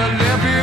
an Olympian.